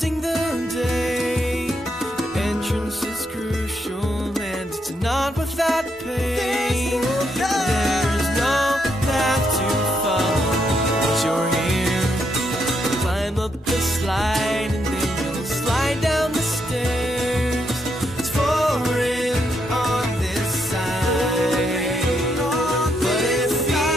the day. The entrance is crucial, and it's not without pain.